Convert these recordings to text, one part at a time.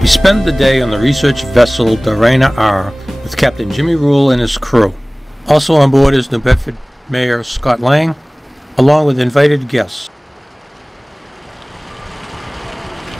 We spent the day on the research vessel Darana R with Captain Jimmy Ruhle and his crew. Also on board is New Bedford Mayor Scott Lang, along with invited guests.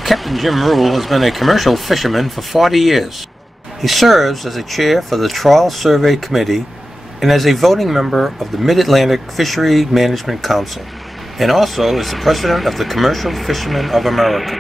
Captain Jim Ruhle has been a commercial fisherman for 40 years. He serves as a chair for the Trawl Survey Committee and as a voting member of the Mid-Atlantic Fishery Management Council, and also is the president of the Commercial Fishermen of America.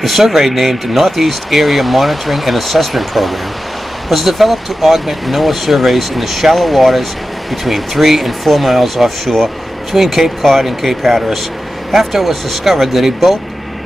The survey named Northeast Area Monitoring and Assessment Program was developed to augment NOAA surveys in the shallow waters between 3 and 4 miles offshore between Cape Cod and Cape Hatteras after it was discovered that a boat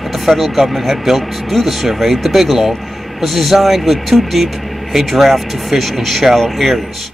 that the federal government had built to do the survey, the Bigelow, was designed with too deep a draft to fish in shallow areas.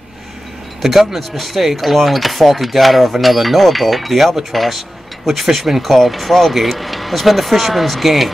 The government's mistake, along with the faulty data of another NOAA boat, the Albatross, which fishermen called Trawlgate, has been the fishermen's gain.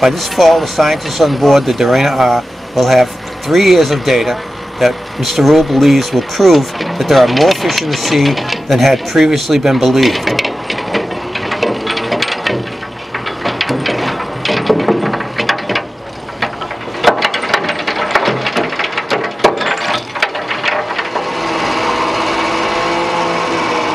By this fall, the scientists on board the Darana R will have three years of data that Mr. Ruhle believes will prove that there are more fish in the sea than had previously been believed.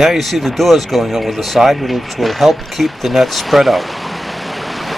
Now you see the doors going over the side, which will help keep the net spread out.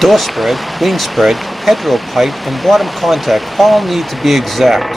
Door spread, wing spread, headroll pipe, and bottom contact all need to be exact.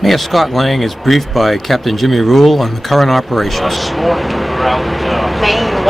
Mayor Scott Lang is briefed by Captain Jimmy Ruhle on the current operations.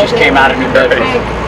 Just uh, came out of New Bedford.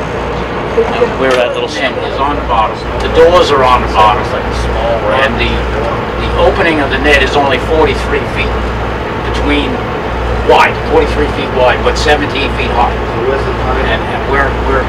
And where that little symbol is on the bottom. The doors are on the bottom. And the, the opening of the net is only 43 feet between wide, 43 feet wide, but 17 feet high. And, and we're, we're,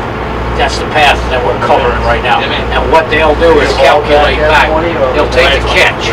that's the path that we're covering right now. And what they'll do is calculate back. They'll take the catch.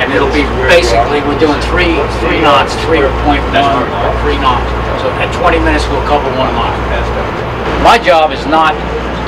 And it'll be basically, we're doing three, three knots, 3.1, three knots. So at 20 minutes, we'll cover one mile. My job is not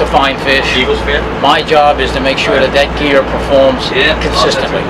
to find fish. My job is to make sure that that gear performs consistently.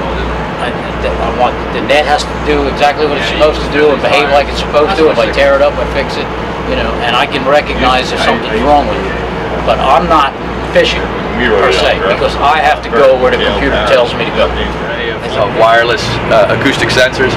I, I want the net has to do exactly what it's supposed to do and behave like it's supposed to. If I tear it up, I fix it, you know, and I can recognize if something's wrong with it. But I'm not fishing per se because I have to go where the computer tells me to go. It's uh, wireless uh, acoustic sensors,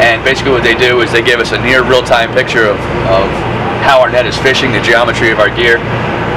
and basically what they do is they give us a near real-time picture of, of how our net is fishing, the geometry of our gear.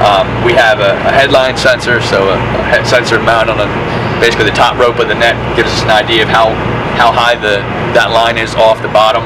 Um, we have a, a, headline sensor, so a, a sensor mounted on a, basically the top rope of the net gives us an idea of how how high the that line is off the bottom.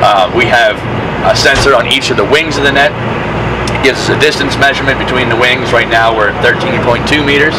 Uh, we have a sensor on each of the wings of the net. It gives us a distance measurement between the wings. Right now we're at 13.2 meters.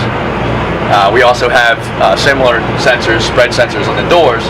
Uh, we also have uh, similar sensors, spread sensors on the doors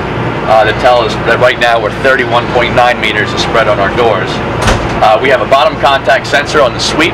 uh, that tell us that right now we're 31.9 meters of spread on our doors. Uh, we have a bottom contact sensor on the sweep,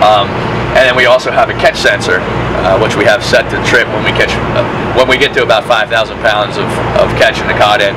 um, and then we also have a catch sensor, uh, which we have set to trip when we catch, uh, when we get to about 5,000 pounds of, of catch in the cod end.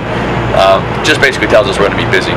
Um, just basically tells us we're going to be busy.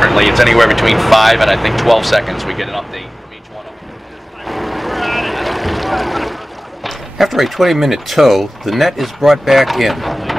Currently, it's anywhere between 5 and I think 12 seconds we get an update from each one of them. After a 20 minute tow, the net is brought back in.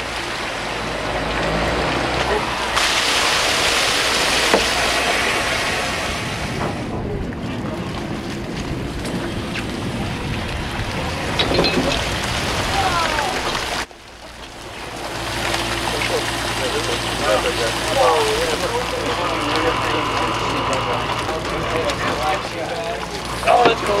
Oh, that's cool.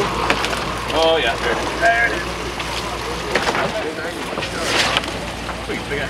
Oh, yeah, there it is.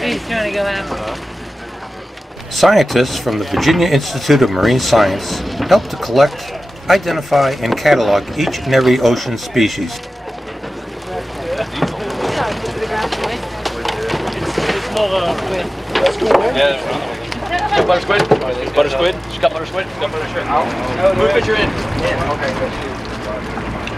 He's trying to go after. Scientists from the Virginia Institute of Marine Science help to collect, identify, and catalog each and every ocean species. Yeah, got butter squid? Butter squid? She's got butter squid? She's got butter squid. Move picture in.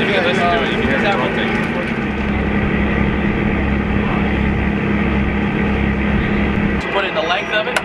If you listen to it, you can hear that one thing. Put in the length of it,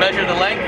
measure the length.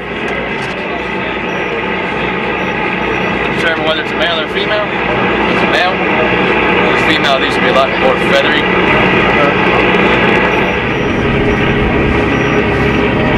Determine whether it's a male or a female. It's a male, the female needs to be a lot more feathery.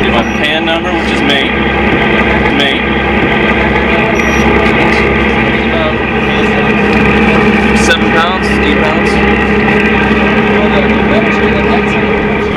Give my pan number, which is mate. Mate. Seven pounds, eight pounds.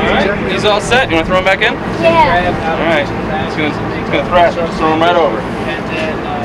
Alright, he's all set. You want to throw him back in? Yeah. Alright. He's going to thrash. Throw him right over.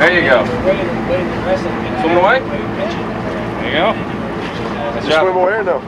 There you go. Swim away? There you go. Nice job. Swim away or no?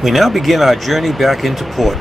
We now begin our journey back into port.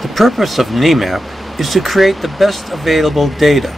The purpose of NEAMAP is to create the best available data,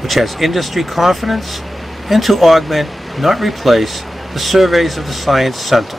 which has industry confidence, and to augment, not replace, the surveys of the Science Center.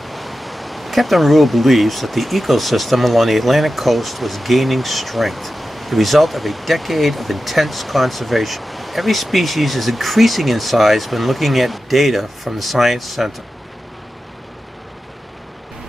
Captain Ruhle believes that the ecosystem along the Atlantic coast was gaining strength, the result of a decade of intense conservation. Every species is increasing in size when looking at data from the Science Center.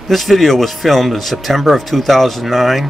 This video was filmed in September of 2009,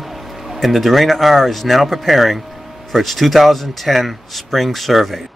and the Darana R is now preparing for its 2010 spring survey.